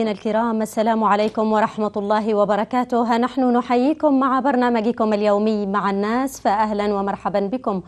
مشاهدينا الكرام السلام عليكم ورحمة الله وبركاته. نحن نحييكم مع برنامجكم اليومي مع الناس فأهلا ومرحبا بكم.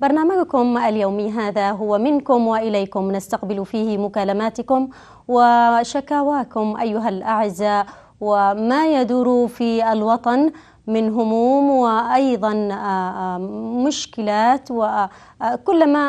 برنامجكم اليومي هذا هو منكم وإليكم. نستقبل فيه مكالماتكم وشكاواكم أيها الأعزاء وما يدور في الوطن من هموم وأيضا مشكلات وكل ما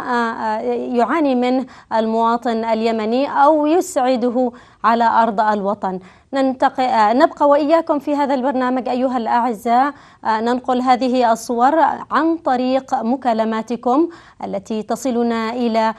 يعاني منه المواطن اليمني أو يسعده على أرض الوطن. نبقى وإياكم في هذا البرنامج أيها الأعزاء. ننقل هذه الصور عن طريق مكالماتكم التي تصلنا إلى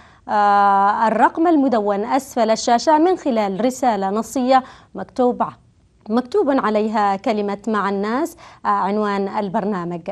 الرقم المدون أسفل الشاشة من خلال رسالة نصية مكتوبة. مكتوب عليها كلمة مع الناس عنوان البرنامج.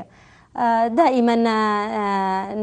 دائما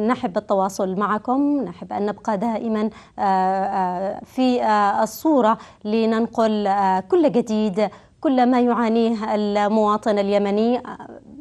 نحب التواصل معكم نحب أن نبقى دائما في الصورة لننقل كل جديد كل ما يعانيه المواطن اليمني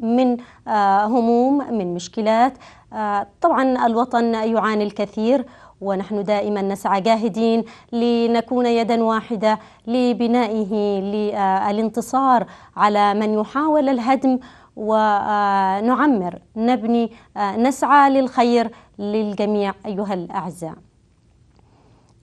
من هموم من مشكلات. طبعا الوطن يعاني الكثير. ونحن دائما نسعى جاهدين لنكون يدا واحدة لبنائه للانتصار على من يحاول الهدم ونعمر. نبني نسعى للخير للجميع أيها الأعزاء.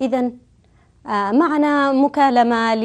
اذا معنا مكالمة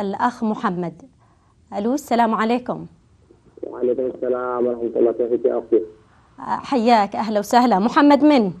للاخ محمد. ألو السلام عليكم. وعليكم السلام ورحمة الله يا أختي حياك أهلا وسهلا. محمد من؟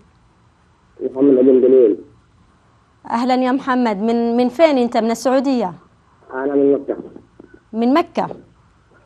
محمد بن جليل أهلا يا محمد. من من فين أنت؟ من السعودية؟ أنا من مكة. من مكة؟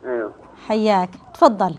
أيوه. حياك. تفضل.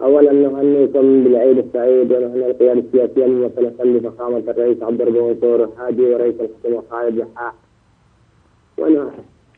اولا نهنيكم بالعيد السعيد ونهني القيادة السياسية ممثله بفخامه الرئيس عبد الرب منصور الهادي ورئيس الحكومة خالد بحاح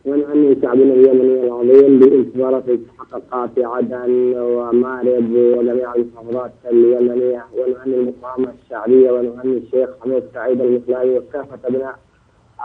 ونهني شعبنا اليمني العظيم بانتصاراته تحققت في عدن ومارب وجميع المحافظات اليمنية. ونهني المقاومة الشعبية ونهني الشيخ حميد سعيد المخلاوي وكافة أبناء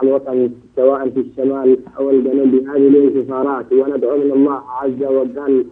الوطن سواء في الشمال أو الجنوب. بهذه الانتصارات وندعو من الله عز وجل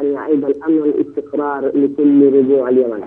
أن يعيد الأمن والاستقرار لكل ربوع اليمن.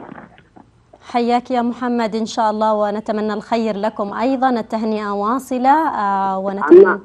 حياك يا محمد إن شاء الله ونتمنى الخير لكم. أيضا التهنئة واصلة آه ونتمنى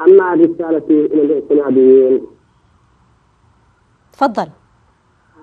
أما رسالتي إلى الاعتنابيين تفضل.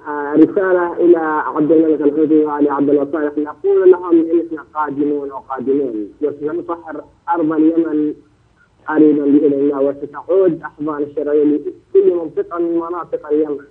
آه رسالة إلى عبد الملك الحوثي وعلي عبد الله صالح نقول لهم إننا قادمون وقادمون. وسنطهر أرض اليمن قريبا بإذن الله وستعود أحضان الشرعية لكل منطقة من مناطق اليمن.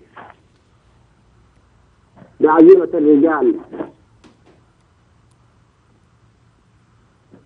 بعزيمة الرجال.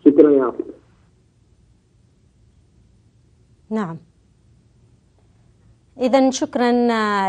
شكرا يا أخي. نعم. إذا شكرا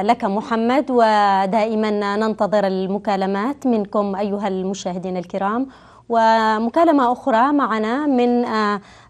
لك محمد ودائما ننتظر المكالمات منكم أيها المشاهدين الكرام. ومكالمة أخرى معنا من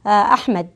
أحمد.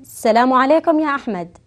السلام عليكم يا أحمد.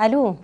ألو.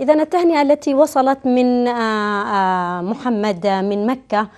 إذا التهنئة التي وصلت من محمد من مكة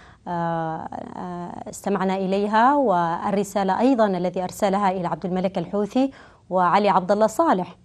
استمعنا إليها والرسالة أيضا الذي أرسلها إلى عبد الملك الحوثي وعلي عبد الله صالح.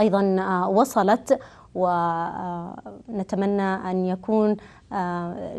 أيضا وصلت ونتمنى أن يكون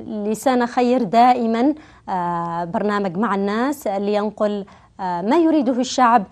لسان خير دائما برنامج مع الناس لينقل ما يريده الشعب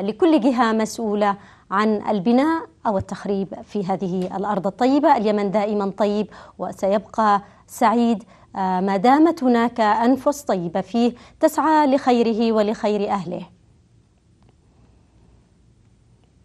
لكل جهة مسؤولة عن البناء أو التخريب في هذه الأرض الطيبة. اليمن دائما طيب وسيبقى سعيد ما دامت هناك أنفس طيبة فيه تسعى لخيره ولخير أهله.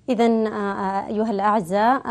اذا أيها الأعزاء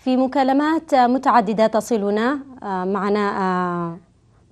في مكالمات متعددة تصلنا معنا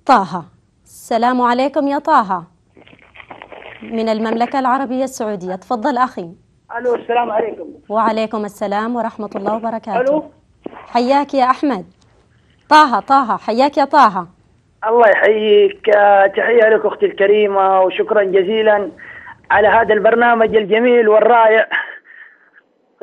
طه. السلام عليكم يا طه. من المملكة العربية السعودية، تفضل أخي. ألو السلام عليكم. وعليكم السلام ورحمة الله وبركاته. ألو حياك يا أحمد. طه طه حياك يا طه. الله يحييك. تحية لك أختي الكريمة وشكرا جزيلا على هذا البرنامج الجميل والرائع.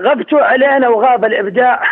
غبتوا علينا وغاب الإبداع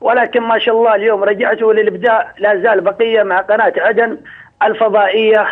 ولكن ما شاء الله اليوم رجعتوا للإبداع. لا زال بقية مع قناة عدن الفضائية.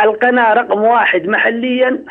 القناة رقم واحد محليا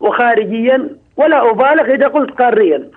وخارجيا ولا أبالغ إذا قلت قاريا.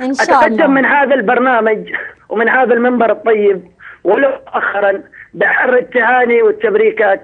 إن شاء أتقدم الله من هذا البرنامج ومن هذا المنبر الطيب ولو مؤخرا بحر التهاني والتبريكات.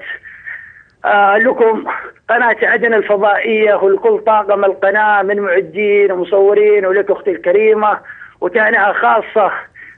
آه لكم قناة عدن الفضائية والكل طاقم القناة من معدين ومصورين ولك أختي الكريمة وتهنئة خاصة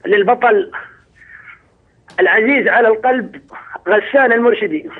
للبطل العزيز على القلب غسان المرشدي.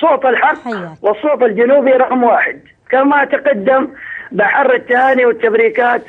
صوت الحق. والصوت الجنوبي رقم واحد. كما تقدم بحر التهاني والتبريكات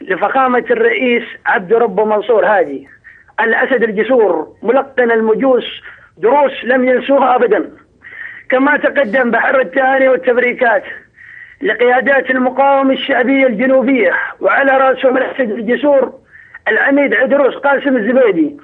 لفخامة الرئيس عبد رب منصور هادي. الأسد الجسور ملقن المجوس دروس لم ينسوها أبدا. كما تقدم بحر التهاني والتبريكات لقيادات المقاومة الشعبية الجنوبية وعلى رأسهم الأسد الجسور العميد عدروس قاسم الزبيدي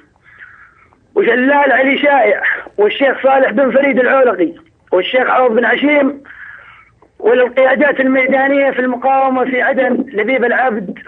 وشلال علي شائع والشيخ صالح بن فريد العولقي والشيخ عوض بن عشيم وللقيادات الميدانية في المقاومة في عدن لبيب العبد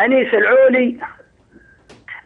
أنيس العولي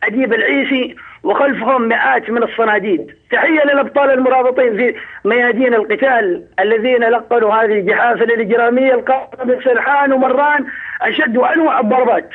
أديب العيسي وخلفهم مئات من الصناديد. تحية للأبطال المرابطين في ميادين القتال الذين لقنوا هذه الجحافل الإجرامية القائمة بسرحان ومران أشد وأنواع الضربات.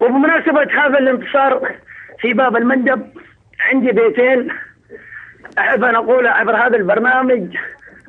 وبمناسبة هذا الانتصار في باب المندب عندي بيتين. أحب أن أقول عبر هذا البرنامج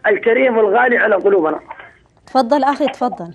الكريم والغالي على قلوبنا. تفضل أخي تفضل.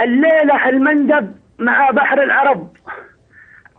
الليلة المندب مع بحر العرب.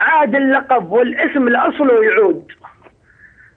عاد اللقب والاسم لأصله يعود.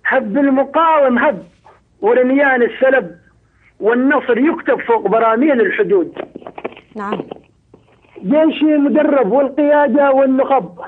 هب المقاوم هب ورميان السلب والنصر يكتب فوق براميل الحدود. نعم. جيشي مدرب والقيادة والنخب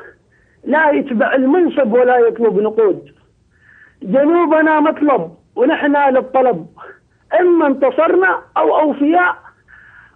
لا يتبع المنصب ولا يطلب نقود. جنوبنا مطلب ونحن للطلب. إما انتصرنا أو أوفياء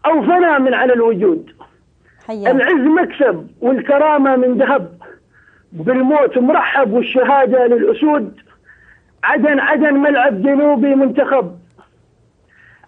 أو فنا من على الوجود. حياك. العز مكسب والكرامة من ذهب. بالموت مرحب والشهادة للأسود. عدن عدن ملعب جنوبي منتخب.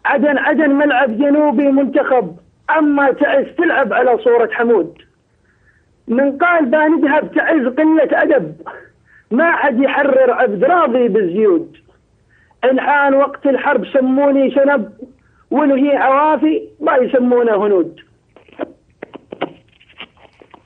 عدن عدن ملعب جنوبي منتخب. أما تعز تلعب على صورة حمود. من قال بنذهب تعز قلة أدب. ما حد يحرر عبد راضي بالزيود. إن حان وقت الحرب سموني شنب ونهي عوافي ما يسمونه هنود.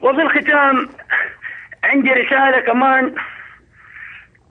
وفي الختام عندي رسالة كمان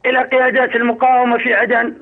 إلى قيادات المقاومة في عدن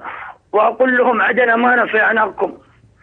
وأقول لهم عدن أمانة في أعناقكم.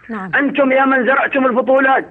نعم. أنتم يا من زرعتم البطولات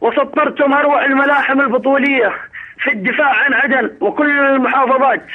وسطرتم أروع الملاحم البطولية في الدفاع عن عدن وكل المحافظات.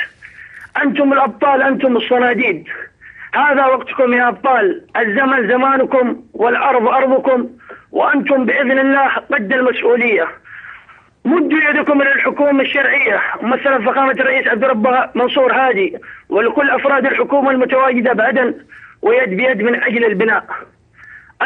أنتم الأبطال أنتم الصناديد. هذا وقتكم يا أبطال. الزمن زمانكم والأرض أرضكم وأنتم بإذن الله قد المسؤولية. مدوا يدكم إلى الحكومة الشرعية مثلا فخامة الرئيس عبد ربه منصور هادي ولكل أفراد الحكومة المتواجدة بعدن ويد بيد من أجل البناء.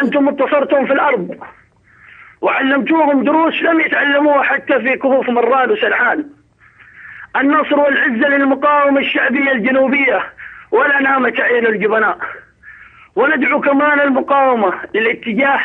أنتم انتصرتم في الأرض وعلمتوهم دروس لم يتعلموها حتى في كهوف مراد وسرحان. النصر والعزة للمقاومة الشعبية الجنوبية ولا نامت عين الجبناء. وندعو كمان المقاومة للاتجاه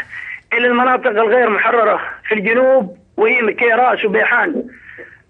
إلى المناطق الغير محررة في الجنوب وهي مكيراس وبيحان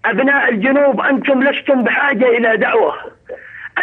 أبناء الجنوب أنتم لستم بحاجة إلى دعوة.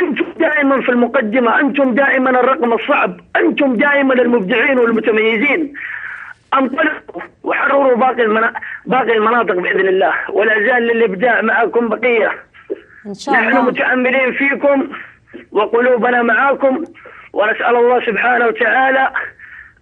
أنتم دائما في المقدمة أنتم دائما الرقم الصعب أنتم دائما المبدعين والمتميزين. انطلقوا وحرروا باقي المنا... باقي المناطق بإذن الله. ولا زال للابداع معكم بقية. إن شاء نحن الله. متأملين فيكم وقلوبنا معاكم ونسأل الله سبحانه وتعالى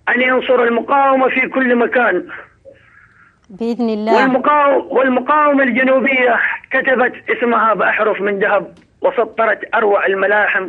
أن ينصر المقاومة في كل مكان. بإذن الله. والمقاوم والمقاومة الجنوبية كتبت اسمها بأحرف من ذهب وسطرت أروع الملاحم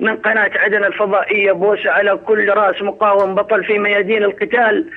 من قناة عدن الفضائية بوسة على كل رأس مقاوم بطل في ميادين القتال.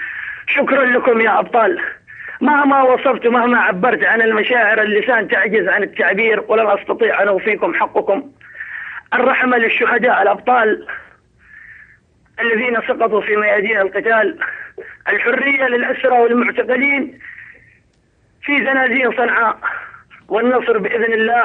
شكرا لكم يا أبطال. مهما وصفت مهما عبرت عن المشاعر اللسان تعجز عن التعبير ولن أستطيع أن أوفيكم حقكم. الرحمة للشهداء الأبطال الذين سقطوا في ميادين القتال. الحرية للأسرى والمعتقلين في زنازين صنعاء والنصر بإذن الله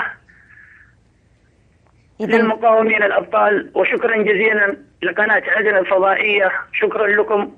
إذا للمقاومين الأبطال. وشكرا جزيلا لقناة عدن الفضائية. شكرا لكم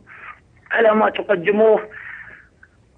على ما تقدموه.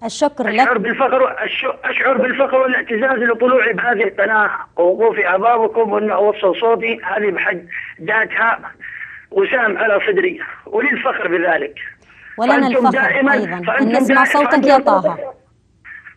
الشكر أشعر لك بالفخر أش- أشعر بالفخر والاعتزاز لطلوعي بهذه القناة ووقوفي أمامكم وأن أوصل صوتي. هذه بحد ذاتها وسام على صدري. ولي الفخر بذلك. ولنا الفخر دائما- أيضا. أن فأنتم نسمع دائما- صوتك يا طه.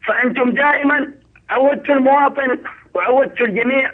فأنتم دائما عودتوا المواطن وعودتوا الجميع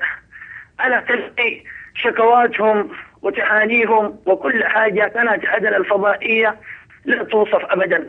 على تلقي شكواتهم وتحانيهم وكل حاجة قناة عدن الفضائية لا توصف أبدا.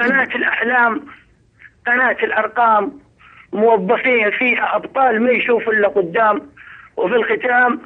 قناة الأحلام قناة الأرقام موظفين فيها أبطال ما يشوفوا إلا قدام. وفي الختام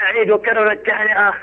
أعيد وأكرر التهنئة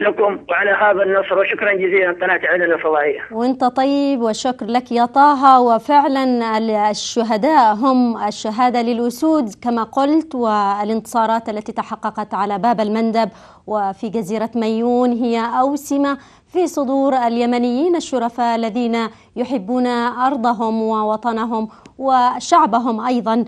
لكم وعلى هذا النصر وشكرا جزيلا قناة عدن الفضائية. وانت طيب وشكر لك يا طه وفعلا الشهداء هم الشهادة للأسود كما قلت والانتصارات التي تحققت على باب المندب وفي جزيرة ميون هي أوسمة. في صدور اليمنيين الشرفاء الذين يحبون أرضهم ووطنهم وشعبهم أيضا.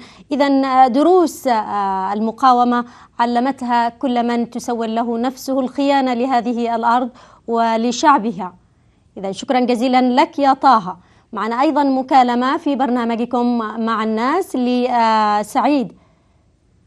إذا دروس آه، المقاومة علمتها كل من تسول له نفسه الخيانة لهذه الأرض ولشعبها. إذا شكرا جزيلا لك يا طه. معنا أيضا مكالمة في برنامجكم مع الناس لسعيد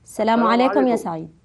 السلام عليكم, عليكم يا سعيد.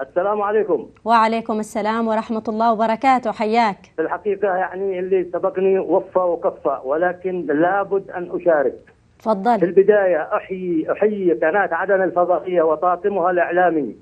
السلام عليكم. وعليكم السلام ورحمة الله وبركاته. حياك. في الحقيقة يعني اللي سبقني وفى وكفى ولكن لابد أن أشارك. تفضل. في البداية أحيي أحيي قناة عدن الفضائية وطاقمها الإعلامي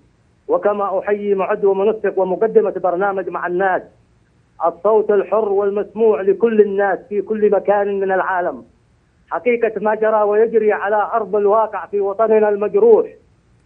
وكما أحيي معد ومنسق ومقدمة برنامج مع الناس. الصوت الحر والمسموع لكل الناس في كل مكان من العالم. حقيقة ما جرى ويجري على أرض الواقع في وطننا المجروح.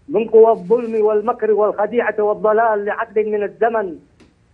من قوى الظلم والمكر والخديعة والضلال لعقد من الزمن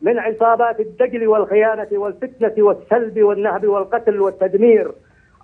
من عصابات الدجل والخيانة والفتنة والسلب والنهب والقتل والتدمير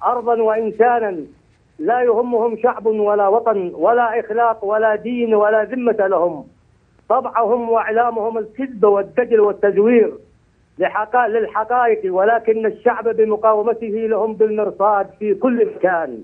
أرضا وإنسانا لا يهمهم شعب ولا وطن ولا إخلاق ولا دين ولا ذمة لهم. طبعهم وإعلامهم الكذب والدجل والتزوير للحقائق ولكن الشعب بمقاومته لهم بالمرصاد في كل مكان.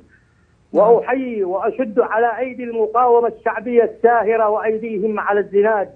وأحيي وأشد على أيدي المقاومة الشعبية الساهرة وأيديهم على الزناد.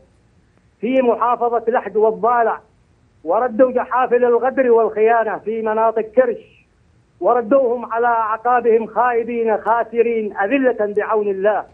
في محافظة لحد والضالع وردوا جحافل الغدر والخيانة في مناطق كرش وردوهم على أعقابهم خائبين خاسرين أذلة بعون الله.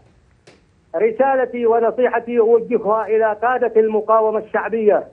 رسالتي ونصيحتي أوجهها إلى قادة المقاومة الشعبية.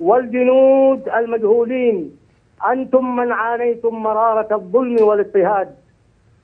والجنود المجهولين أنتم من عانيتم مرارة الظلم والاضطهاد.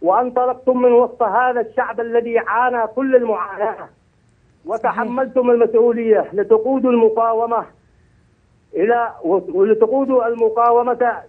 وانطلقتم من وسط هذا الشعب الذي عانى كل المعاناة. وتحملتم المسؤولية لتقودوا المقاومة إلى ولتقودوا المقاومة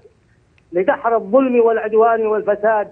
لدحر الظلم والعدوان والفساد.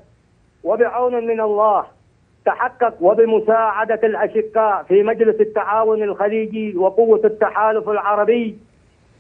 وبعون من الله تحقق وبمساعدة الأشقاء في مجلس التعاون الخليجي وقوة التحالف العربي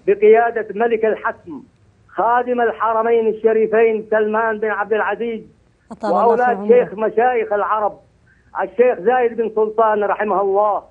بقيادة ملك الحسم خادم الحرمين الشريفين سلمان بن عبد العزيز وأولاد شيخ مشايخ العرب. الشيخ زايد بن سلطان رحمه الله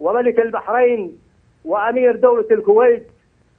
وملك البحرين وأمير دولة الكويت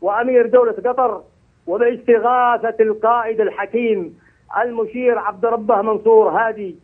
وأمير دولة قطر وباستغاثة القائد الحكيم المشير عبد ربه منصور هادي.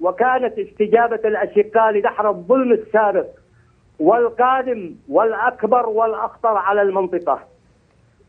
وكانت استجابة الأشقاء لدحر الظلم السابق والقادم والأكبر والأخطر على المنطقة.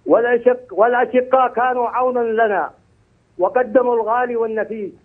والأشق والأشقاء كانوا عونا لنا وقدموا الغالي والنفيس.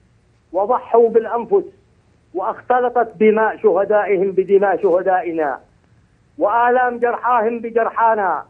وضحوا بالأنفس وأختلطت دماء شهدائهم بدماء شهدائنا وآلام جرحاهم بجرحانا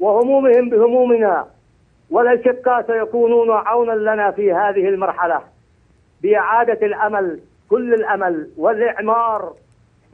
وهمومهم بهمومنا والأشقاء سيكونون عونا لنا في هذه المرحلة بإعادة الأمل كل الأمل والإعمار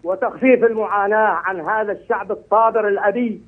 وتخفيف المعاناة عن هذا الشعب الطابر الأبي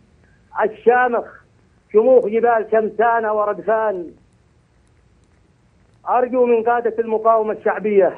الشامخ شموخ جبال شمسان وردفان. أرجو من قادة المقاومة الشعبية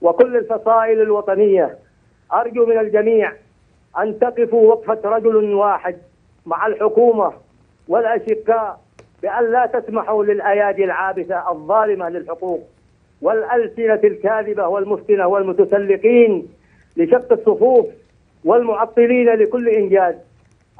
وكل الفصائل الوطنية أرجو من الجميع أن تقفوا وقفة رجل واحد مع الحكومة والأشقاء بأن لا تسمحوا للأيادي العابثة الظالمة للحقوق والألسنة الكاذبة والمفتنة والمتسلقين لشق الصفوف والمعطلين لكل إنجاز.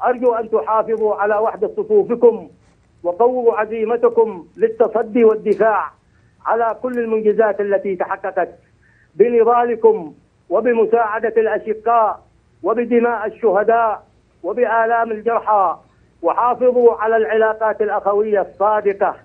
أرجو أن تحافظوا على وحدة صفوفكم وقووا عزيمتكم للتصدي والدفاع. على كل المنجزات التي تحققت بنضالكم وبمساعدة الأشقاء وبدماء الشهداء وبآلام الجرحى وحافظوا على العلاقات الأخوية الصادقة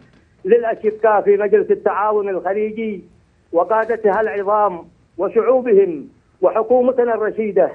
للأشقاء في مجلس التعاون الخليجي وقادتها العظام وشعوبهم وحكومتنا الرشيدة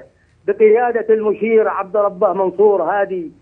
بقيادة المشير عبد ربه منصور هادي.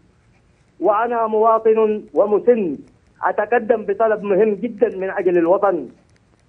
وأنا مواطن ومسن أتقدم بطلب مهم جدا من أجل الوطن.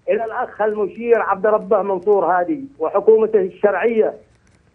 إلى الأخ المشير عبد ربه منصور هادي وحكومته الشرعية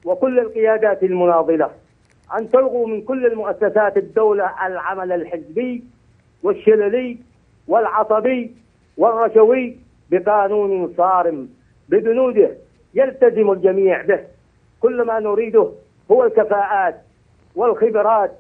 وكل القيادات المناضلة. أن تلغوا من كل المؤسسات الدولة العمل الحزبي والشللي والعصبي والرشوي بقانون صارم ببنوده يلتزم الجميع به. كل ما نريده هو الكفاءات والخبرات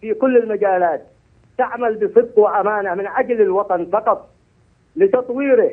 في كل المجالات. تعمل بصدق وأمانة من أجل الوطن فقط لتطويره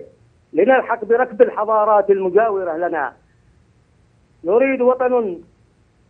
لنلحق بركب الحضارات المجاورة لنا. نريد وطن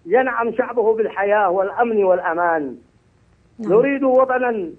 ينعم شعبه بالحياة والأمن والأمان. نعم. نريد وطنا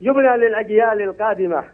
يبنى للأجيال القادمة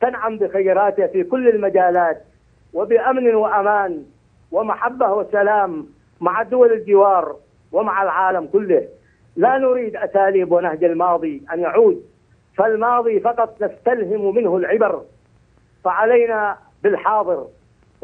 تنعم بخيراته في كل المجالات وبأمن وأمان ومحبة وسلام مع دول الجوار ومع العالم كله. لا نريد أساليب ونهج الماضي أن يعود. فالماضي فقط نستلهم منه العبر فعلينا بالحاضر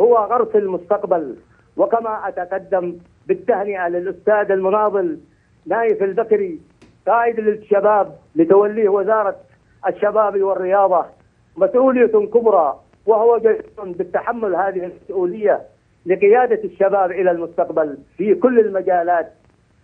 هو غرس المستقبل. وكما أتقدم بالتهنئه للاستاذ المناضل نايف البكري قائد للشباب لتوليه وزارة الشباب والرياضة مسؤولية كبرى وهو جيد بالتحمل هذه المسؤولية لقيادة الشباب إلى المستقبل في كل المجالات.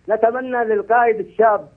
نتمنى للقائد الشاب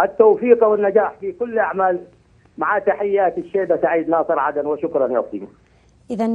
التوفيق والنجاح في كل اعمال مع تحيات الشيبه سعيد ناصر عدن وشكرا يا أختي. إذا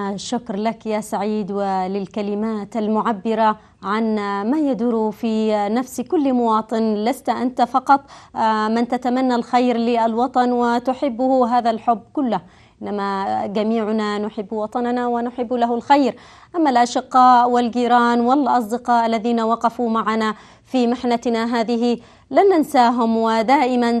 شكر لك يا سعيد وللكلمات المعبرة عن ما يدور في نفس كل مواطن لست أنت فقط آه، من تتمنى الخير للوطن وتحبه هذا الحب كله. إنما جميعنا نحب وطننا ونحب له الخير. أما الأشقاء والجيران والأصدقاء الذين وقفوا معنا في محنتنا هذه لن ننساهم ودائما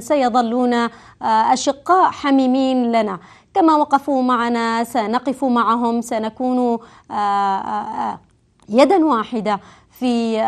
سيظلون آه، أشقاء حميمين لنا. كما وقفوا معنا سنقف معهم سنكون آه، آه، يدا واحدة في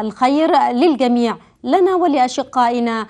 الخير للجميع لنا ولأشقائنا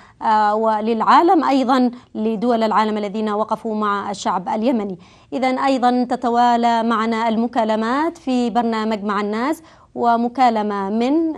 وللعالم أيضا لدول العالم الذين وقفوا مع الشعب اليمني. إذا أيضا تتوالى معنا المكالمات في برنامج مع الناس ومكالمة من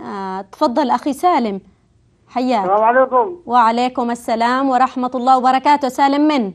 تفضل أخي سالم. حياك. السلام عليكم. وعليكم السلام ورحمة الله وبركاته. سالم من؟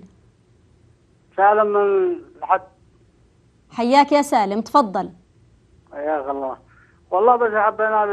سالم من الحد. حياك يا سالم. تفضل. حياك الله. والله بس حبينا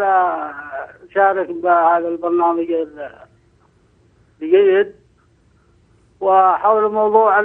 نشارك بهذا البرنامج الجيد. وحول موضوع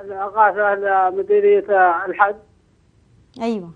الإغاثة لمديرية الحد أيوة.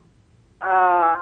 آه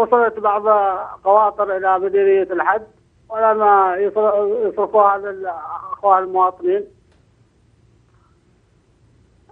وصلت بعض قواطر إلى مديرية الحد ولما يصرفوها للأخوان المواطنين.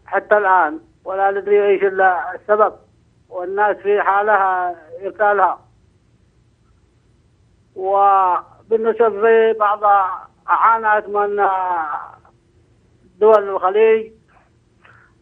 حتى الآن ولا ندري إيش السبب والناس في حالها إرسالها وبالنسبة في بعض أعانات من دول الخليج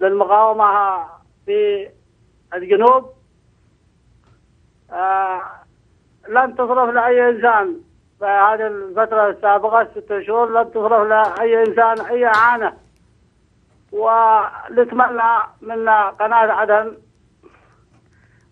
للمقاومة في الجنوب. آه لم تصرف لأي إنسان. في هذه الفترة السابقة ستة شهور لم تصرف لأي إنسان أي إعانة ونتمنى من قناة عدن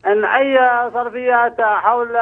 أن أي صرفيات حول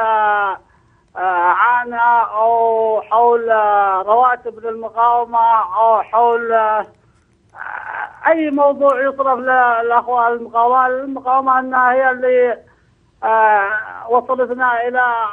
إعانة أو حول رواتب للمقاومة أو حول أي موضوع يصرف للأخوة المقاومة. المقاومة أنها هي اللي وصلتنا إلى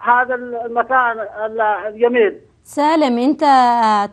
هذا المكان الجميل. سالم أنت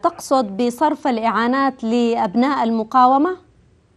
تقصد بصرف الإعانات لأبناء المقاومة؟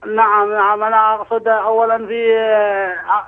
نعم نعم. أنا أقصد أولا في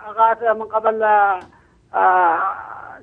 إغاثة من قبل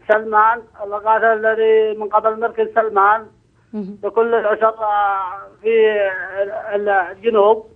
سلمان الإغاثة الذي من قبل مركز سلمان. لكل الأسر في الجنوب.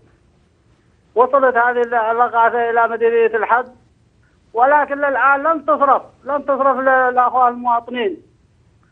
وصلت هذه الإغاثة إلى مديرية الحد ولكن للآن لم تصرف لم تصرف للأخوان المواطنين.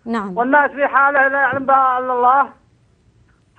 نعم. والناس في حالة لا يعلم بها إلا الله.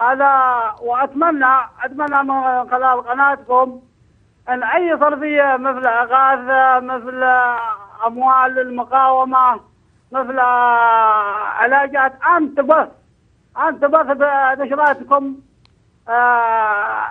هذا وأتمنى أتمنى من خلال قناتكم أن أي صرفية مثل إغاثة مثل أموال للمقاومة مثل علاجات أن تبث أن تبث بنشراتكم آه،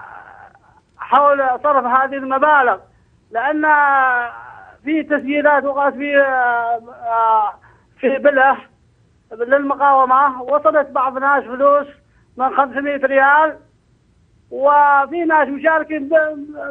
حول صرف هذه المبالغ. لأن في تسجيلات وقعت في آه، في بلة للمقاومة وصلت بعض الناس فلوس من 500 ريال. وفي ناس مشاركين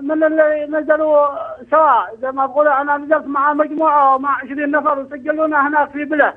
من اللي نزلوا سواء. زي ما بقول أنا نزلت مع مجموعة مع 20 نفر وسجلونا هناك في بلة.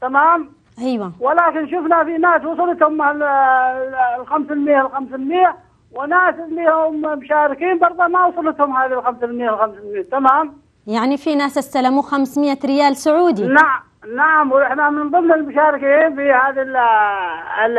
تمام؟ أيوة. ولكن شفنا في ناس وصلتهم ال 500 ال 500 وناس اللي هم مشاركين برضه ما وصلتهم هذه ال 500 ال 500 تمام؟ يعني في ناس استلموا 500 ريال سعودي. نعم نعم وإحنا من ضمن المشاركين في هذه ال ال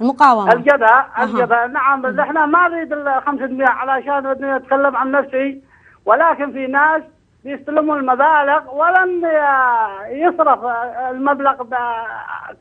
المقاومة. الجبهة أها. الجبهة. نعم بس إحنا ما نريد ال 500 علشان بدي اتكلم عن نفسي ولكن في ناس بيستلموا المبالغ ولن ي- يصرف المبلغ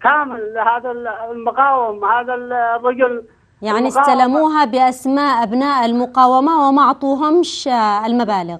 كامل لهذا المقاوم هذا الرجل يعني. استلموها بأسماء أبناء المقاومة وما أعطوهمش آه، المبالغ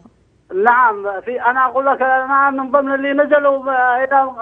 نعم في أنا أقول لك أنا من ضمن اللي نزلوا إلى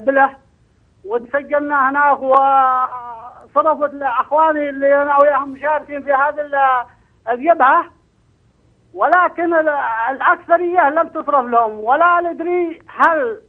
بله وتسجلنا هناك وصرفت لأخواني اللي أنا وياهم مشاركين في هذه ال- الجبهة ولكن ال- الأكثرية لم تصرف لهم ولا ندري هل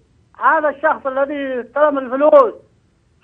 هذا الشخص الذي استلم الفلوس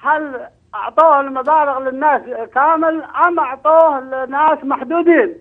هل أعطوه المبالغ للناس كامل أم أعطوه لناس محدودين؟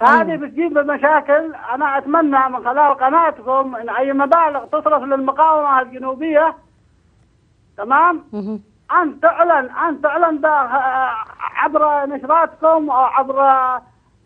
فهذه بتجيب مشاكل. أنا أتمنى من خلال قناتكم إن أي مبالغ تصرف للمقاومة الجنوبية تمام. أن تعلن أن تعلن عبر نشراتكم أو عبر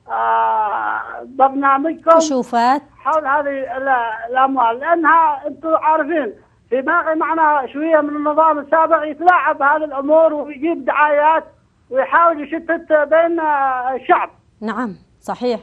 آه، برنامجكم كشوفات حول هذه ال- الأموال لأنها أنتم عارفين في باقي معنا شوية من النظام السابق يتلاعب بهذه الأمور ويجيب دعايات ويحاول يشتت بين آه، الشعب. نعم صحيح.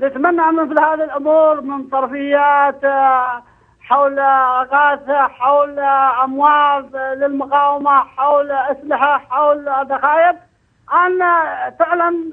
نتمنى من مثل هذه الأمور من صرفيات آه، حول أغاثة حول آه، اموال آه، للمقاومة حول أسلحة حول ذخائر. أن آه، تعلن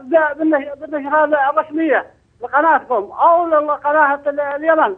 بالنش- بالنشرات الرسمية لقناتكم أو لقناة ال- اليمن.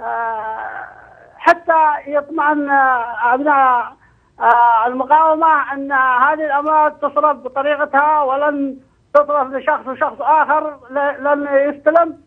آه، حتى يطمئن آه، أبناء آه، المقاومة أن هذه الاموال تصرف بطريقتها ولن تصرف لشخص وشخص آخر لن يستلم.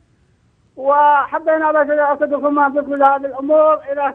وحبينا بس اكدكم ما بكل هذه الأمور اذا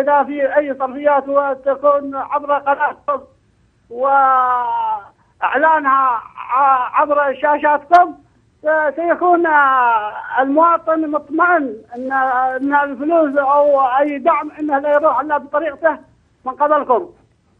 إذا في أي صرفيات وتكون عبر قناتكم وإعلانها عبر شاشاتكم. سيكون آه، المواطن مطمئن إن إن الفلوس أو أي دعم إنه لا يروح إلا بطريقته من قبلكم.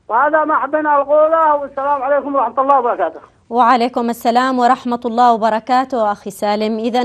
وهذا ما حبينا نقوله والسلام عليكم ورحمة الله وبركاته. وعليكم السلام ورحمة الله وبركاته أخي سالم. إذا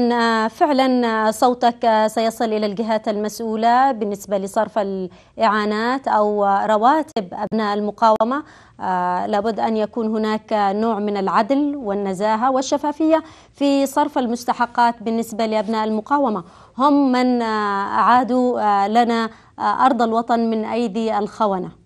فعلا آه، صوتك آه، سيصل إلى الجهات المسؤولة بالنسبة لصرف الإعانات أو آه، رواتب أبناء المقاومة. آه، لابد أن يكون هناك نوع من العدل والنزاهة والشفافية في صرف المستحقات بالنسبة لأبناء المقاومة. هم من آه، أعادوا آه، لنا آه، أرض الوطن من أيدي الخونة.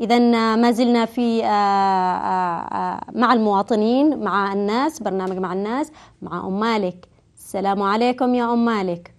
إذا ما زلنا في آه، آه، آه، مع المواطنين مع الناس برنامج مع الناس مع أم مالك. السلام عليكم يا أم مالك.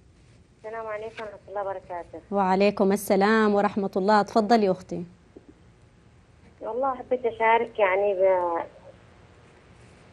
السلام عليكم ورحمة الله وبركاته. وعليكم السلام ورحمة الله. تفضلي أختي. والله حبيت أشارك يعني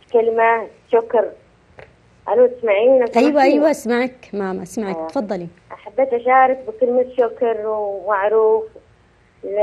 بكلمة شكر. ألو تسمعين أيوة أيوة أسمعك ماما أسمعك. تفضلي. حبيت أشارك بكلمة شكر ومعروف ل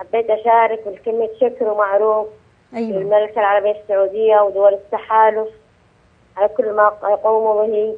حبيت أشارك بكلمة شكر ومعروف أيوة. للمملكة العربية السعودية ودول التحالف على كل ما يقوموا به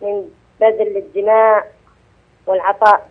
من بذل الدماء والعطاء.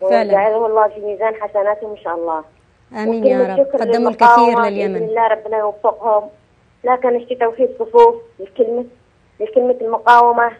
فعلا. ويجعلهم الله في ميزان حسناتهم إن شاء الله. آمين يا رب. قدموا الكثير بإذن لليمن. الله ربنا يوفقهم. لكن نشتي توحيد صفوف للكلمة لكلمة المقاومة.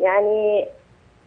يعني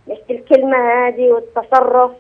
نشتي الكلمة هذه والتصرف.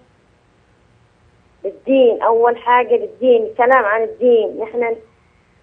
بالدين أول حاجة بالدين الكلام عن الدين. نحن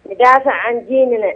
ندافع عن ديننا.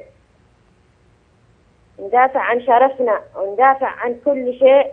ندافع عن شرفنا وندافع عن كل شيء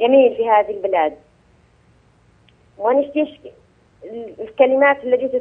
جميل في هذه البلاد. ونشتيش الكلمات التي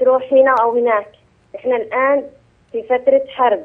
تروح هنا أو هناك. إحنا الآن في فترة حرب.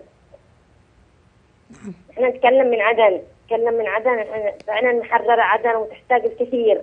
إحنا نتكلم من عدن نتكلم من عدن فعلا محررة عدن وتحتاج الكثير.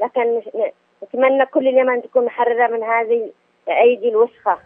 لكن نتمنى كل اليمن تكون محررة من هذه الأيدي الوسخة.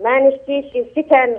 ما نشتيش الفتن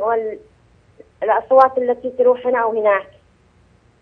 والأصوات التي تروح هنا أو هناك.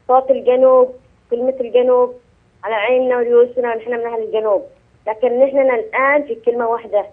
صوت الجنوب كلمة الجنوب على عيننا ورؤوسنا ونحن من أهل الجنوب. لكن نحن الآن في كلمة واحدة.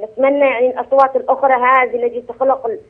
نتمنى يعني الأصوات الأخرى هذه التي تخلق ال-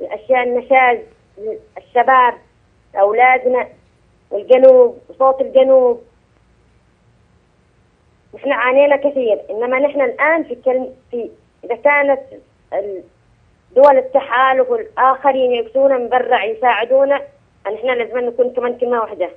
الأشياء النشاز. الشباب أولادنا والجنوب وصوت الجنوب. نحن عانينا كثير إنما نحن الآن في كلمة في إذا كانت دول التحالف والآخرين يكسونا من برا يساعدونا نحن لازم نكون كمان كلمة واحدة.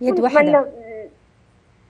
يد واحدة.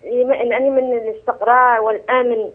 يعني من الاستقرار والأمن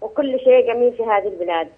وكل شيء جميل في هذه البلاد.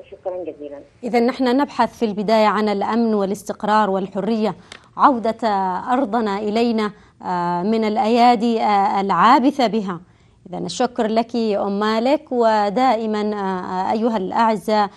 وشكرا جزيلا. إذا نحن نبحث في البداية عن الأمن والاستقرار والحرية. عودة أرضنا إلينا آه، من الأيادي آه، العابثة بها. إذا الشكر لك أم مالك ودائما آه، أيها الأعزاء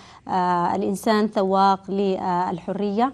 الإنسان ذواق للحرية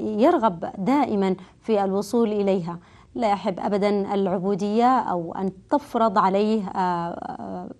ويرغب دائما في الوصول إليها. لا يحب أبدا العبودية أو أن تفرض عليه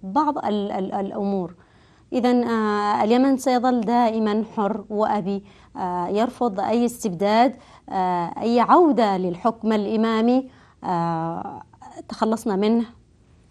بعض ال- ال- الأمور. إذا اليمن سيظل دائما حر وأبي آه، يرفض أي استبداد آه، أي عودة للحكم الإمامي. آه، تخلصنا منه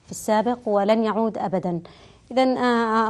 في السابق ولن يعود أبدا. إذا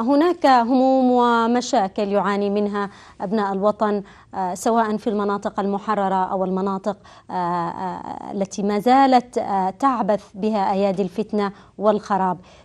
هناك هموم ومشاكل يعاني منها أبناء الوطن آه، سواء في المناطق المحررة أو المناطق آه، آه، التي ما زالت آه، تعبث بها أيادي الفتنة والخراب. آه،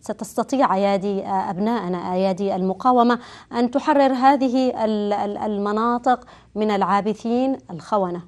ستستطيع أيادي أبنائنا أيادي المقاومة أن تحرر هذه ال- ال- المناطق من العابثين الخونة.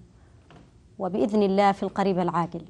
وبإذن الله في القريب العاجل.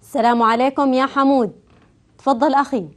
السلام عليكم يا حمود. تفضل أخي.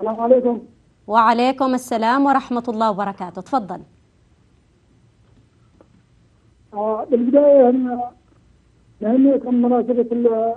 السلام عليكم. وعليكم السلام ورحمة الله وبركاته. تفضل. آه، بالبداية أن نهنيكم مناسبة ال-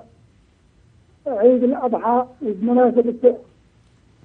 عيد الأضحى بمناسبة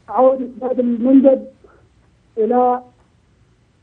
عودة هذا المنجد إلى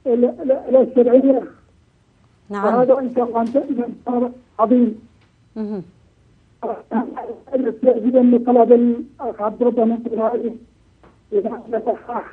إلى الشرعية نعم. وهذا إن شاء الله عظيم. جدا من طلب الأخ عبد الرب منصور هذه إذا صحح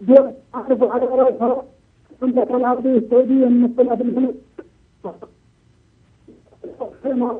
دول أعرف على رأسها المملكة العربية السعودية من طلب الهند.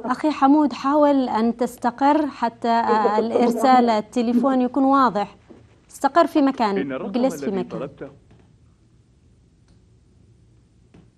أخي حمود حاول أن تستقر حتى الإرسال التليفون يكون واضح. استقر في مكان. الرقم جلس في مكان.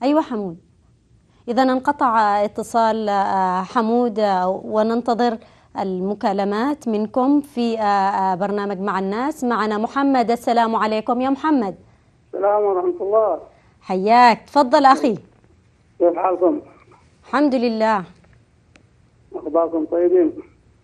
أيوة حمود. إذا انقطع اتصال آه، حمود آه، وننتظر المكالمات منكم في آه، برنامج مع الناس. معنا محمد. السلام عليكم يا محمد. السلام ورحمة الله. حياك. تفضل أخي. كيف حالكم؟ الحمد لله. أخباركم طيبين؟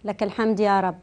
لك الحمد يا رب.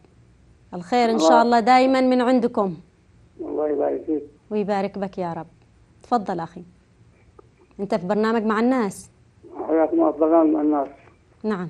الخير إن شاء الله دائما من عندكم. الله يبارك فيك. ويبارك بك يا رب. تفضل أخي. أنت في برنامج مع الناس؟ حياكم الله برنامج مع الناس. نعم.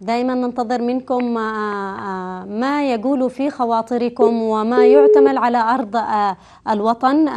دائما ننتظر منكم آه، آه، ما يقول في خواطركم وما يعتمل على أرض آه، الوطن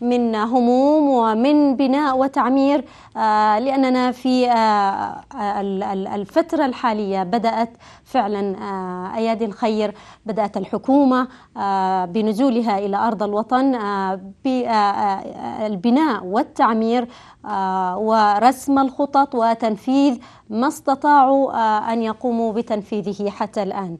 من هموم ومن بناء وتعمير آه، لأننا في آه، ال- الفترة الحالية بدأت فعلا آه، أيادي الخير بدأت الحكومة آه، بنزولها إلى أرض الوطن آه، بالبناء والتعمير آه، ورسم الخطط وتنفيذ ما استطاعوا آه، أن يقوموا بتنفيذه حتى الآن.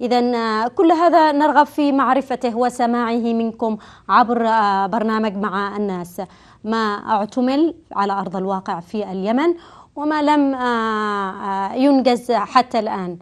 إذا كل هذا نرغب في معرفته وسماعه منكم عبر آه، برنامج مع الناس. ما اعتمل على أرض الواقع في اليمن وما لم آه، آه، ينجز حتى الآن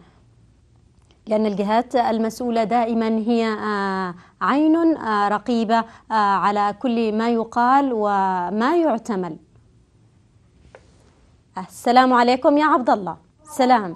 لأن الجهات المسؤولة دائما هي آه، عين آه، رقيبة آه، على كل ما يقال وما يعتمل. السلام عليكم يا عبد الله سلام.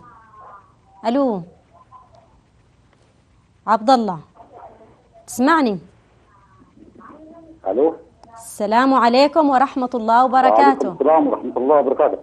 ألو. عبد الله تسمعني؟ ألو؟ السلام عليكم ورحمة الله وعليكم وبركاته السلام ورحمة الله وبركاته.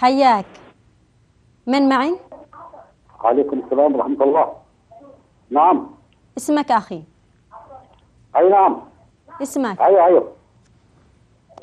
حياك. من معي؟ عليكم السلام ورحمة الله. نعم. اسمك أخي. أي نعم. اسمك. أيوه أيوه.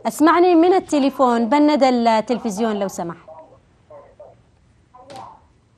أسمعني من التليفون بند التلفزيون لو سمحت.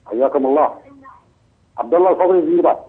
حياكم الله. عبد الله الفضل الزنجبار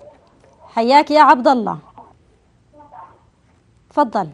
حياك يا عبد الله. تفضل.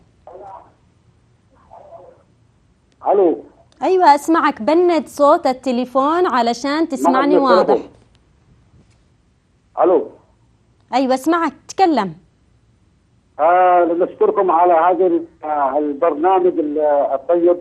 ألو. أيوة أسمعك. بند صوت التليفون علشان تسمعني معك واضح. ألو. أيوة أسمعك. تكلم. آه نشكركم على هذا آه، البرنامج ال- الطيب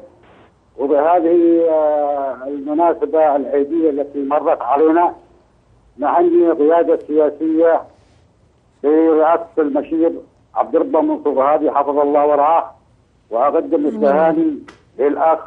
وبهذه آه، المناسبة العيدية التي مرت علينا. نهني القيادة السياسية برئاسة المشير. عبد الرب منصور هادي حفظ الله ورعاه وأقدم التهاني للأخ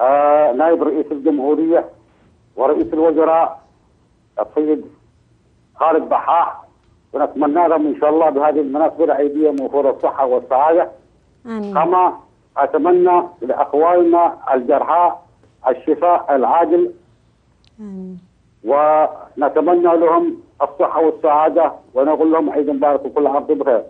آه، نائب رئيس الجمهورية ورئيس الوزراء السيد خالد بحاح. ونتمنى لهم إن شاء الله بهذه المناسبة العيدية موفور الصحة والسعادة. آمين. كما أتمنى لأخواننا الجرحى الشفاء العاجل. آمين. ونتمنى لهم الصحة والسعادة ونقول لهم عيد مبارك وكل عام وأنتم بخير.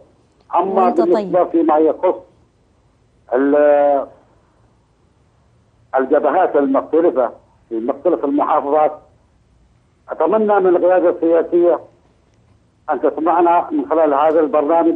أما وأنت طيب. بالنسبة فيما يخص ال- الجبهات المختلفة في مختلف المحافظات أتمنى من القيادة السياسية أن تسمعنا من خلال هذا البرنامج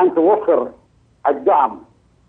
أن توفر الدعم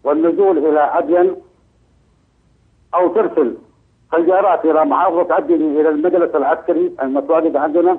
والنزول إلى أدين أو ترسل سيارات إلى محافظة عدن إلى المجلس العسكري المتواجد عندنا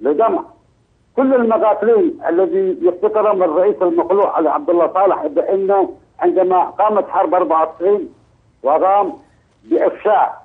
لجمع كل المقاتلين الذي يفتكرهم الرئيس المخلوع علي عبد الله صالح بانه عندما قامت حرب 94 وقام بإفشاء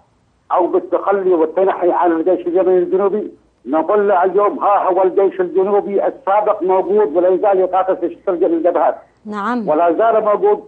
أو بالتخلي والتنحي عن الجيش اليمني الجنوبي نقول له اليوم ها هو الجيش الجنوبي السابق موجود ولا يزال يقاتل في شتى الجبهات. نعم. ولا زال موجود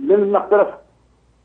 من مختلف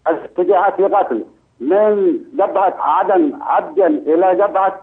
الاتجاهات في قتل من جبهة عدن عبدا إلى جبهة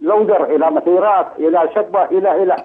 لودر إلى مسيرات إلى شبة إلى إلى.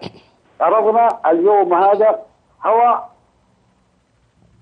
أردنا اليوم هذا هو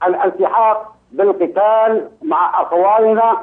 الالتحاق بالقتال مع أخواننا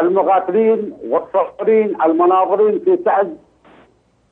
المقاتلين والصابرين المناظرين في تعز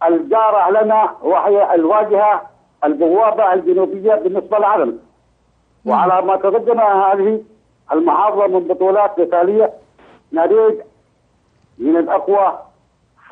الجارة لنا وهي الواجهة البوابة الجنوبية بالنسبة لعدن وعلى ما تقدم هذه المحافظة من بطولات قتالية نريد من الأقوى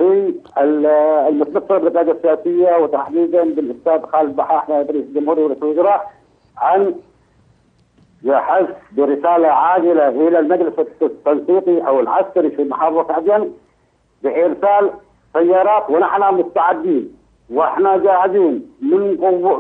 في ال- المتمثل بالقيادة السياسية وتحديدا بالأستاذ خالد بحاح نائب رئيس الجمهورية ورئيس الوزراء عن يحث برسالة عاجلة إلى المجلس التنسيقي أو العسكري في محافظة عدن بإرسال سيارات ونحن مستعدين وإحنا جاهزين من.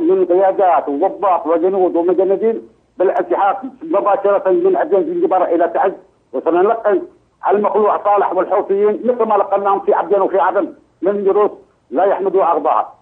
من قيادات وضباط وجنود ومجندين بالالتحاق مباشرة من عدن زنجبار إلى تعز وسنلقن المخلوع صالح والحوثيين مثل ما لقناهم في عدن وفي عدن من دروس لا يحمدوا عقبها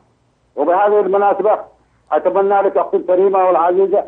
وبهذه المناسبة أتمنى لك أختي الكريمة والعزيزة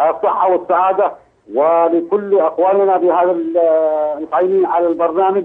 الصحة والسعادة ولكل إخواننا بهذا ال- القائمين على البرنامج.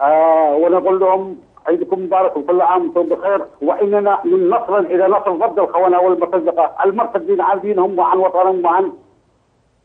آه ونقول لهم عيدكم مبارك وكل عام وأنتم بخير. وإننا من نصر إلى نصر ضد الخونة والمرتزقه المرتدين عن دينهم وعن وطنهم وعن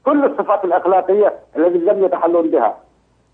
كل الصفات الأخلاقية التي لم يتحلون بها.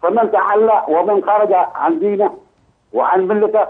فمن تحلى ومن خرج عن دينه وعن ملته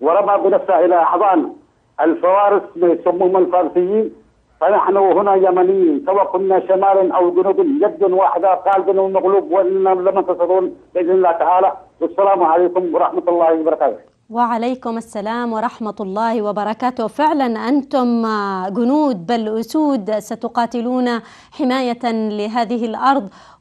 ورمى بنفسه إلى أحضان الفوارس يسموهم الفارسيين فنحن هنا يمنيين سواء كنا شمال أو جنوب يد واحدة قالب ومغلوب واننا لم ينتصرون بإذن الله تعالى والسلام عليكم ورحمة الله وبركاته. وعليكم السلام ورحمة الله وبركاته. فعلا أنتم آه، جنود بل أسود ستقاتلون حماية لهذه الأرض.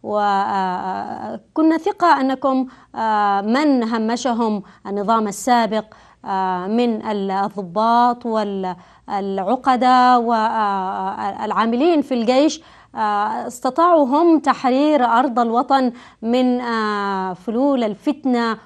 وكنا ثقة أنكم آه، من همشهم النظام السابق آه، من الضباط والعقدة والعاملين في الجيش. آه، استطاعوا هم تحرير أرض الوطن من آه، فلول الفتنة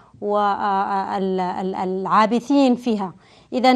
والعابثين فيها. إذا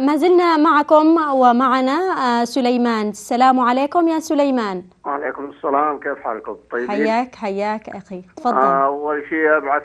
ما زلنا معكم ومعنا آه، سليمان. السلام عليكم يا سليمان. وعليكم السلام. كيف حالكم؟ طيبين؟ حياك حياك أخي. تفضل. آه، أول شيء أبعث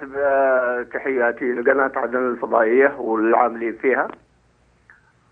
تحياتي لقناة عدن الفضائية والعاملين فيها.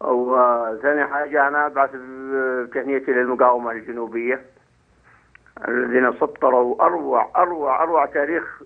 وثاني حاجة أنا أبعث بتهنيتي للمقاومة الجنوبية الذين سطروا أروع أروع أروع تاريخ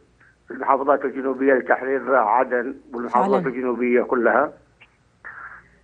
المحافظات الجنوبية لتحرير عدن والمحافظات. الجنوبية كلها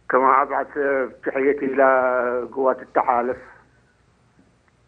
كما أبعث تحياتي إلى قوات التحالف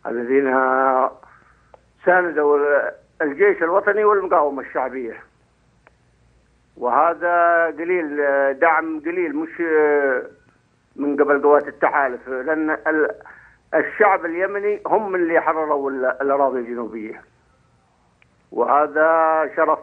الذين ساندوا الجيش الوطني والمقاومة الشعبية وهذا قليل دعم قليل مش من قبل قوات التحالف لأن ال- الشعب اليمني هم اللي حرروا ال- الأراضي الجنوبية وهذا شرف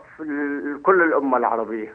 لكل الأمة العربية.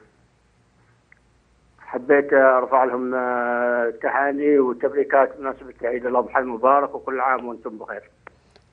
حبيت أرفع لهم آه، تهاني وتبريكات بمناسبة عيد الأضحى المبارك وكل عام وأنتم بخير.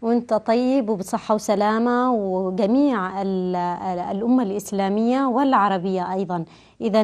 وأنت طيب وبصحة وسلامة وجميع ال- ال- الأمة الإسلامية والعربية أيضا. إذا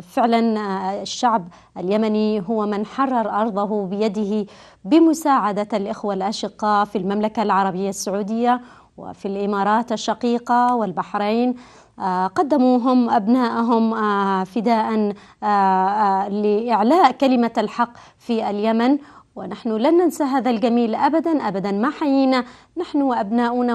فعلا آه، الشعب اليمني هو من حرر أرضه بيده بمساعدة الإخوة الأشقاء في المملكة العربية السعودية وفي الإمارات الشقيقة والبحرين آه، قدموا هم أبنائهم آه، فداء آه، لإعلاء كلمة الحق في اليمن. ونحن لن ننسى هذا الجميل ابدا ابدا ما حيينا نحن وأبناؤنا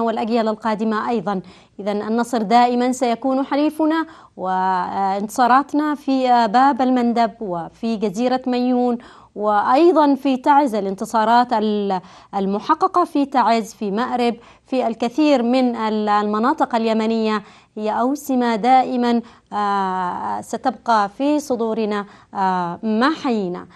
والأجيال القادمة أيضا. اذا النصر دائما سيكون حليفنا وانتصاراتنا في باب المندب وفي جزيرة ميون وأيضا في تعز الانتصارات ال- المحققة في تعز في مأرب في الكثير من ال- المناطق اليمنية هي أوسمة دائما آه، ستبقى في صدورنا آه، ما حيينا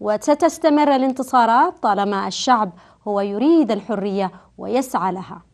وستستمر الانتصارات طالما الشعب هو يريد الحرية ويسعى لها.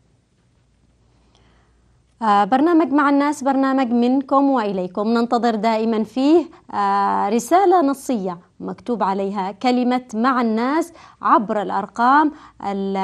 آه، برنامج مع الناس برنامج منكم وإليكم. ننتظر دائما فيه آه، رسالة نصية مكتوب عليها كلمة مع الناس عبر الأرقام ال-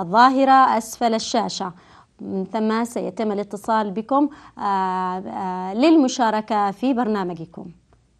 الظاهرة أسفل الشاشة. من ثم سيتم الاتصال بكم آه، للمشاركة في برنامجكم.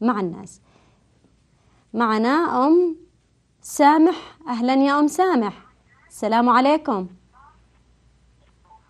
مع الناس. معنا أم سامح. أهلا يا أم سامح. السلام عليكم.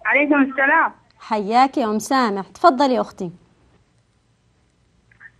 عليكم السلام. حياك يا أم سامح. تفضلي يا أختي.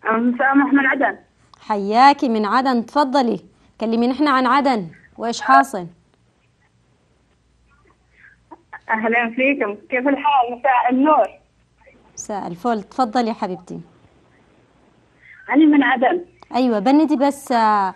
أم سامح من عدن. حياك من عدن. تفضلي. كلمي نحن عن عدن. وإيش حاصل؟ أهلا فيكم. كيف الحال؟ مساء النور. مساء الفل. تفضلي يا حبيبتي. أنا من عدن. أيوة بندي بس آه،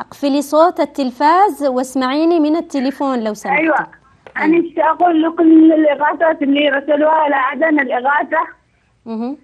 أقفلي صوت التلفاز واسمعيني من التليفون لو سمحتي. أيوة. أنا إيش أقول لكل الإغاثات اللي رسلوها إلى عدن الإغاثة. مهم.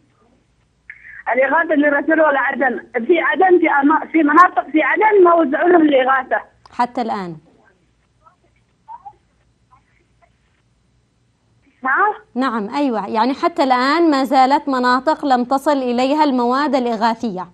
الإغاثة اللي رسلوها لعدن في عدن في أما- في مناطق في عدن ما وزعوا لهم الإغاثة. حتى الآن. ها؟ نعم أيوة. يعني حتى الآن ما زالت مناطق لم تصل إليها المواد الإغاثية.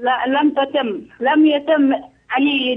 لا لم تتم. لم يتم. يعني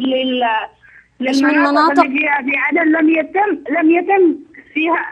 إيش من مناطق؟ في عدن لم يتم لم يتم فيها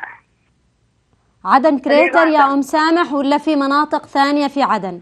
عدن كريتر يا. أم سامح ولا في مناطق ثانية في عدن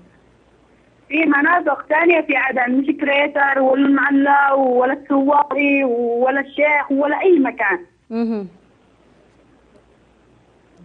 في مناطق ثانية في عدن مش كريتر ولا المعلى ولا السواقي ولا الشيخ ولا أي مكان مهم.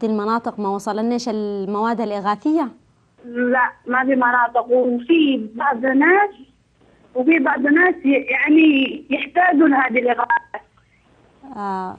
دي المناطق ما وصلناش المواد الإغاثية لا ما في مناطق وفي بعض الناس وفي بعض الناس يعني يحتاجوا لهذه الإغاثة. آه،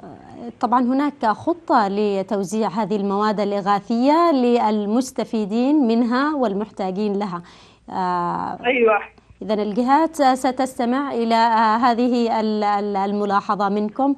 طبعا هناك خطة لتوزيع هذه المواد الإغاثية للمستفيدين منها والمحتاجين لها. آه، أيوة. إذا الجهات ستستمع إلى آه، هذه ال- ال- الملاحظة منكم.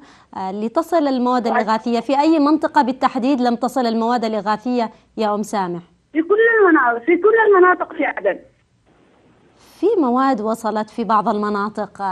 لتصل المواد الإغاثية في أي منطقة بالتحديد لم تصل المواد الإغاثية يا أم سامح؟ في كل المناطق في كل المناطق في عدن. في مواد وصلت في بعض المناطق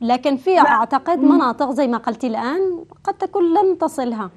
لكن في أعتقد مناطق زي ما قلتي الآن قد تكون لم تصلها.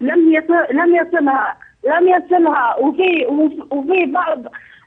لم يصل لم يصلها لم يصلها. وفي وف- وفي بعض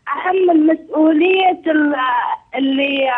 أحمل مسؤولية ال- اللي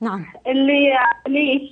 نعم. اللي اللي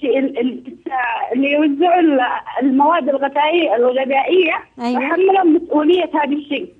اللي يوزعوا ال- المواد الغذائية الغذائية أيوة. مسؤولية هذا الشيء.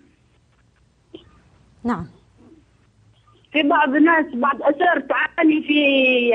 نعم. في بعض الناس بعض أسر تعاني في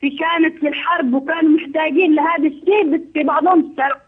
في كانت في الحرب وكانوا محتاجين لهذا الشيء بس في بعضهم سرق.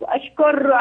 وأشكر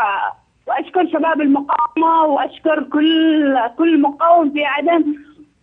وأشكر شباب المقاومة وأشكر كل كل مقاوم في عدن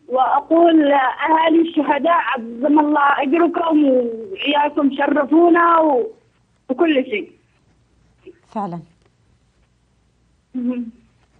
وأقول أهالي الشهداء عظم الله أجركم وعيالكم شرفونا. وكل شيء فعلا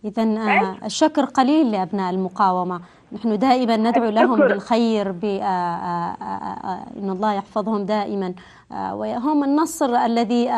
إذا آه، الشكر قليل لأبناء المقاومة. نحن دائما ندعو لهم. بالخير آه، آه، إن الله يحفظهم دائما. وهم النصر الذي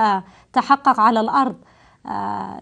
تحقق على الأرض.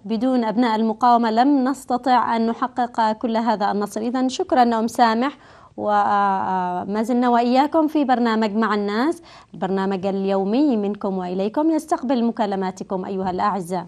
بدون أبناء المقاومة لم نستطع أن نحقق كل هذا النصر. إذا شكرا أم سامح. وما زلنا وإياكم في برنامج مع الناس. البرنامج اليومي منكم وإليكم. يستقبل مكالماتكم أيها الأعزاء.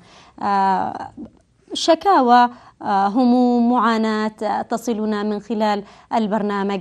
شكاوى هموم معاناة تصلنا من خلال البرنامج.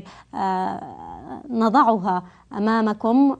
نضعها أمامكم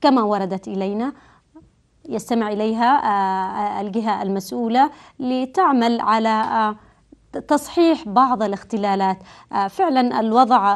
كما وردت إلينا. يستمع إليها الجهة المسؤولة لتعمل على تصحيح بعض الاختلالات. فعلا الوضع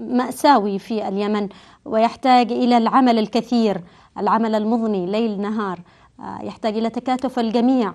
مأساوي في اليمن ويحتاج إلى العمل الكثير العمل المضني ليل نهار. يحتاج إلى تكاتف الجميع.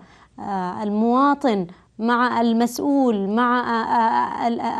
المواطن مع المسؤول مع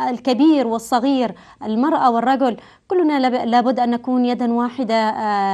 الكبير والصغير المرأة والرجل كلنا لابد أن نكون يدا واحدة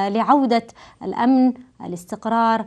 لعودة الأمن الاستقرار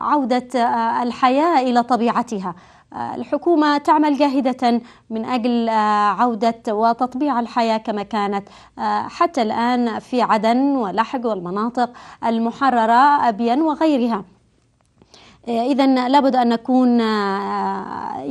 عودة الحياة إلى طبيعتها. الحكومة تعمل جاهدة من أجل عودة وتطبيع الحياة كما كانت. حتى الآن في عدن ولحج والمناطق المحررة أبين وغيرها. إذا لابد أن نكون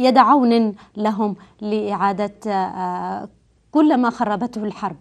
يد عون لهم لإعادة كل ما خربته الحرب.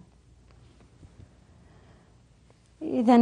إذا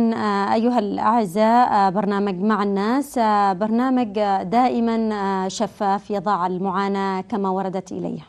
أيها الأعزاء برنامج مع الناس برنامج دائما شفاف يضع المعاناة كما وردت إليه.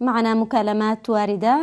معنا مكالمات واردة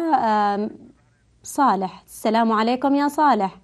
صالح. السلام عليكم يا صالح.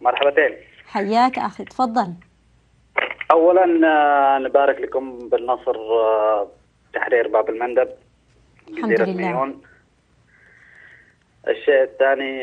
مرحبتين. حياك أخي تفضل. أولا نبارك لكم بالنصر تحرير باب المندب الحمد لله. ميون. الشيء الثاني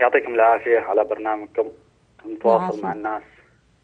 يعطيكم العافية على برنامجكم نتواصل مع الناس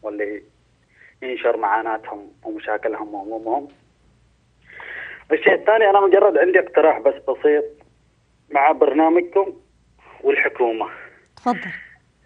واللي ينشر معاناتهم ومشاكلهم وهمومهم. الشيء الثاني أنا مجرد عندي اقتراح بس بسيط مع برنامجكم والحكومة. تفضل.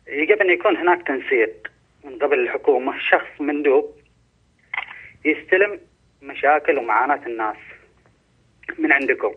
يجب أن يكون هناك تنسيق من قبل الحكومة. شخص مندوب يستلم مشاكل ومعاناة الناس من عندكم.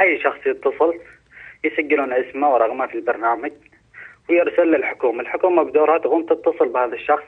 أي شخص يتصل يسجلون اسمه ورقمه في البرنامج ويرسل للحكومة. الحكومة بدورها تقوم تتصل بهذا الشخص.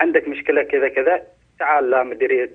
عندك مشكلة كذا كذا تعال لمديرية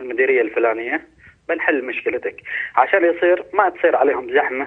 المديرية الفلانية بنحل مشكلتك. عشان يصير ما تصير عليهم زحمة.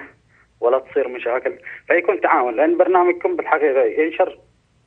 ولا تصير مشاكل. فيكون تعاون لأن برنامجكم بالحقيقة ينشر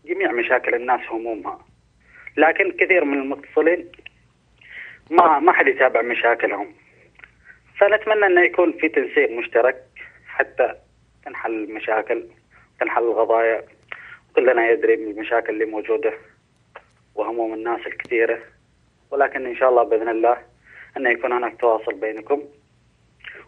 جميع مشاكل الناس همومها. لكن كثير من المتصلين ما ما حد يتابع مشاكلهم. فنتمنى إنه يكون في تنسيق مشترك حتى تنحل المشاكل تنحل القضايا كلنا يدري بالمشاكل اللي موجودة وهموم الناس الكثيرة. ولكن إن شاء الله بإذن الله أن يكون هناك تواصل بينكم.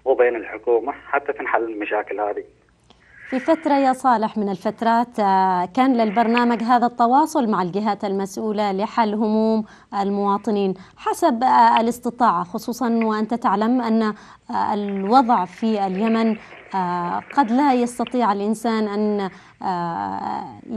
وبين الحكومة حتى تنحل المشاكل هذه. في فترة يا صالح من الفترات كان للبرنامج هذا التواصل مع الجهات المسؤولة لحل هموم المواطنين حسب الاستطاعة خصوصا وأنت تعلم أن الوضع في اليمن قد لا يستطيع الإنسان أن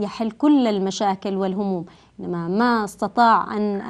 يحل كل المشاكل والهموم. إنما ما استطاع أن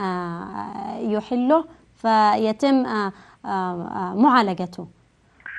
يحله فيتم معالجته.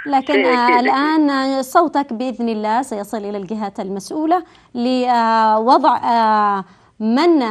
لكن الآن صوتك بإذن الله سيصل إلى الجهات المسؤولة لوضع من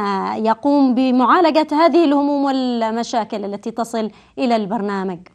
يقوم بمعالجة هذه الهموم والمشاكل التي تصل إلى البرنامج.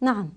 نعم.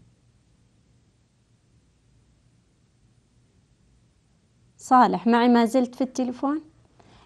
صالح معي ما زلت في التليفون؟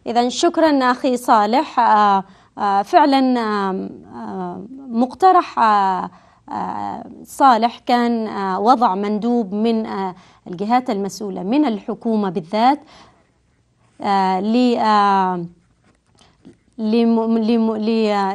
إذا شكرا أخي صالح فعلا مقترح صالح كان وضع مندوب من الجهات المسؤولة من الحكومة بالذات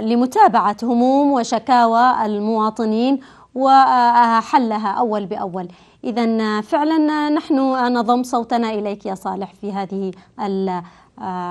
لمتابعة هموم وشكاوى المواطنين وحلها أول بأول. إذا فعلا نحن نضم صوتنا إليك يا صالح في هذه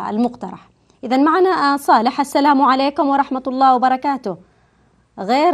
المقترح. إذا معنا صالح السلام عليكم ورحمة الله وبركاته. غير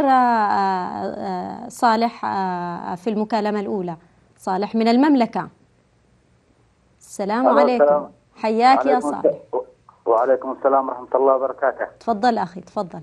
صالح في المكالمة الأولى. صالح من المملكة. السلام عليكم. حياك يا صالح. وعليكم السلام ورحمة الله وبركاته. تفضل أخي تفضل.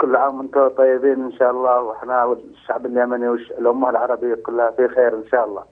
كل عام وأنتم طيبين إن شاء الله وإحنا والشعب اليمني والامه العربية كلها في خير إن شاء الله.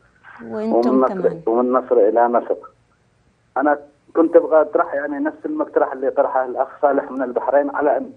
وأنتم ومن كمان. ومن نصر إلى نصر. أنا كنت أبغى أطرح يعني نفس المقترح اللي طرحه الأخ صالح من البحرين على أن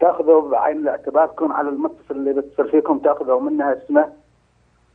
تاخذوا بعين الاعتبار تكون على المتصل اللي بيتصل فيكم تاخذوا منها اسمه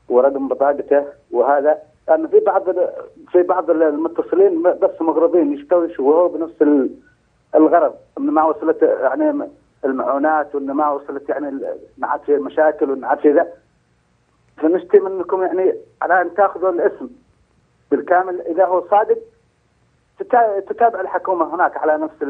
ورقم بطاقته وهذا. لأن في بعض في بعض المتصلين بس مغرضين يشتغلوا وهو بنفس ال- الغرض. ان ما وصلت يعني المعونات وان ما وصلت يعني ما عاد في مشاكل وان عاد في ذا. فنشتي منكم يعني على أن تاخذوا الاسم بالكامل. إذا هو صادق تتا- تتابع الحكومة هناك على نفس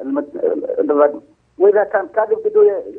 الرقم وإذا كان كاذب بدو ي-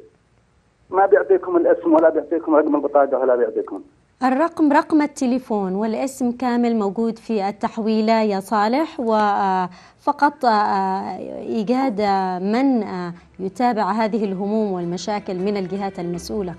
ما بيعطيكم الاسم ولا بيعطيكم رقم البطاقة ولا بيعطيكم. الرقم رقم التليفون والاسم كامل موجود في التحويلة يا صالح وفقط إيجاد من آه، يتابع هذه الهموم والمشاكل من الجهات المسؤولة.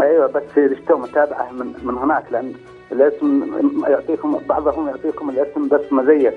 أيوه بس يشتوا متابعة من من هناك لأن الاسم يعطيكم بعضهم يعطيكم الاسم بس مزيف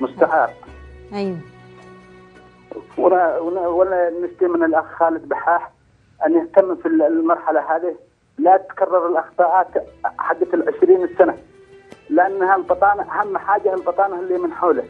مستعار أيوه. ولا نشتي من الأخ خالد بحاح. أن يهتم في المرحلة هذه. لا تكرر الأخطاءات حقت العشرين سنه لأنها البطانة أهم حاجة البطانة اللي من حوله.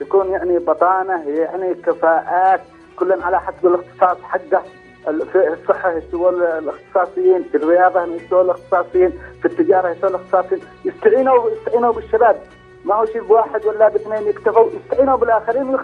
تكون يعني بطانة يعني كفاءات. كل على حسب الاختصاص حقه. ال- في الصحة يسوون الاختصاصيين في الرياضة يسوون الاختصاصيين في التجارة يسوون الاختصاصيين يستعينوا يستعينوا بالشباب. ما هو شيء بواحد ولا باثنين يكتفوا يستعينوا بالآخرين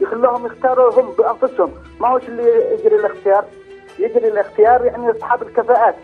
يخلوهم يختاروا هم بأنفسهم. ما هوش اللي يجري الاختيار؟ يجري الاختيار يعني أصحاب الكفاءات.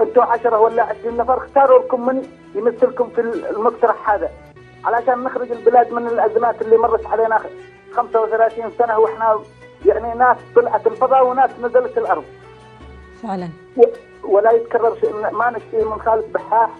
أنتم عشرة ولا عشرين نفر اختاروا لكم من يمثلكم في المقترح هذا. علشان نخرج البلاد من الأزمات اللي مرت علينا 35 سنة وإحنا يعني ناس طلعت الفضاء وناس نزلت الأرض. فعلا. ولا يتكرر شيء ما نشتي من خالد بحاح.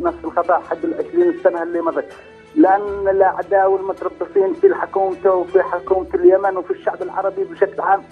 نفس الخطأ حق العشرين سنة اللي مضت. لأن الاعداء والمتربصين في حكومته وفي حكومة اليمن وفي الشعب العربي بشكل عام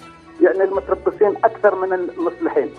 يعني المتربصين أكثر من المصلحين.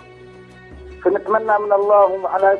فنتمنى من الله وعلى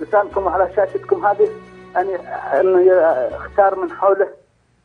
لسانكم وعلى شاشتكم هذه أن أن يختار من حوله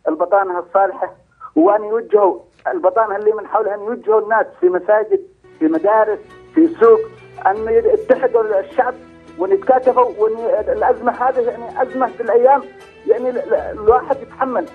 البطانة الصالحة وأن يوجهوا البطانة اللي من حوله أن يوجهوا الناس في مساجد في مدارس في سوق أن يتحدوا الشعب وان يتكاتفوا وان الأزمة هذه يعني أزمة في الأيام يعني ال- ال- الواحد يتحمل.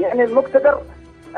يعني المقتدر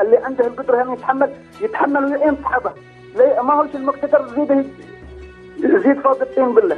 اللي عنده القدرة انه يتحمل يتحمل ويعين صحابه ليه- ما هوش المقتدر يزيد يزيد فوق الطين بالله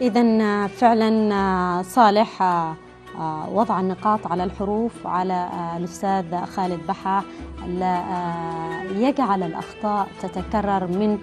إذا فعلا صالح آه، آه، وضع النقاط على الحروف على آه، الأستاذ خالد بحة لا آه، يجعل الأخطاء تتكرر من آه،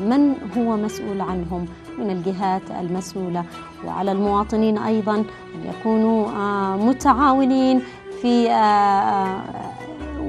من هو مسؤول عنهم؟ من الجهات المسؤولة. وعلى المواطنين أيضا أن يكونوا آه، متعاونين في آه، آه،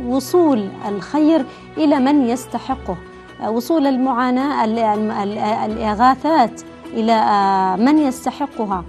وصول الخير إلى من يستحقه. آه، وصول المعاناة ال- ال- ال- الإغاثات إلى آه، من يستحقها.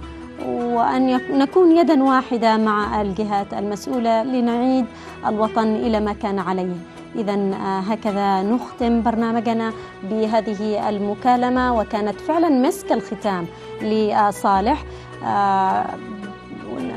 وأن نكون يدا واحدة مع الجهات المسؤولة لنعيد الوطن إلى ما كان عليه. إذا هكذا نختم برنامجنا بهذه المكالمة وكانت فعلا مسك الختام لصالح. آه،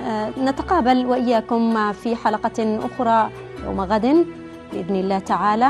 آه، نتقابل وإياكم في حلقة أخرى يوم غد بإذن الله تعالى.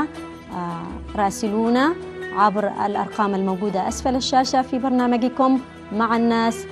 آه، راسلونا عبر الأرقام الموجودة أسفل الشاشة في برنامجكم مع الناس.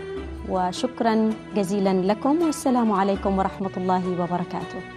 وشكرا جزيلا لكم والسلام عليكم ورحمة الله وبركاته.